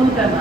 The